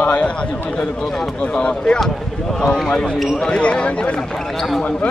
係啊，接接咗六個六個夠啊，夠咪亂啲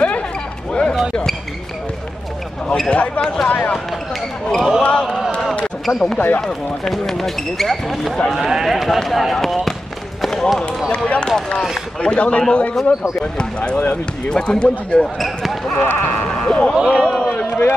啊！後果睇翻曬啊！好啊！重新統計啊！我真應該自己計，要計。有冇音樂啊？我有你冇你咁樣求其。唔係，我哋諗住自己。咪冠軍戰嘅。好冇啊？二比一。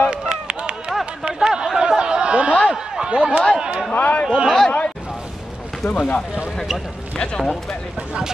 得，對得，對得。黃牌，黃牌，黃牌，黃牌。斯文啊！而家仲好，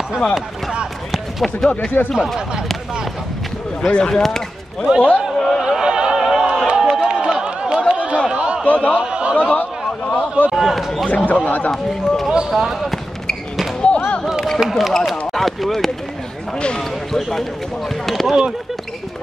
斯文。哇，食咗入邊先啊，斯文。有嘢先啊。過咗半場，過咗半場，過咗，過咗，過咗，過咗。升咗亞洲。升咗亞洲。打叫啦！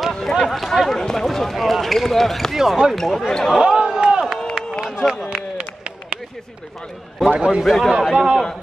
唔係好長，呢個可以冇。先未翻嚟，賣個電話。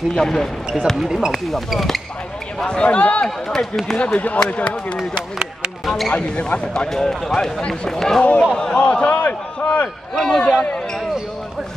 千音嘅，其實五點後先入。唔該，即係調轉啦，調轉。我哋最後都幾動作好打完你買一齊打嘅。喂，好啊，吹，吹，喂，啊。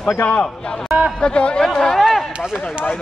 不夠，一腳，一腳，一腳，一一腳，一腳，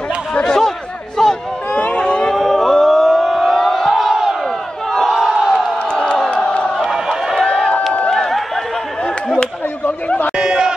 一腳，一腳，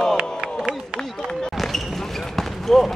Chúc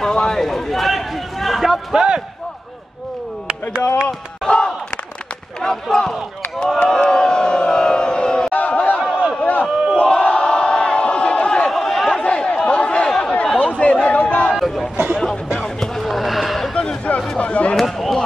mừng ơi. Chấp lên. Thấy chưa? Chấp vô.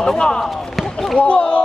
Đúng rồi. Wow.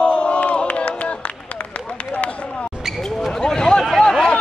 Ôi, ôi, ôi.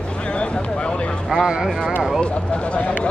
à, à, à,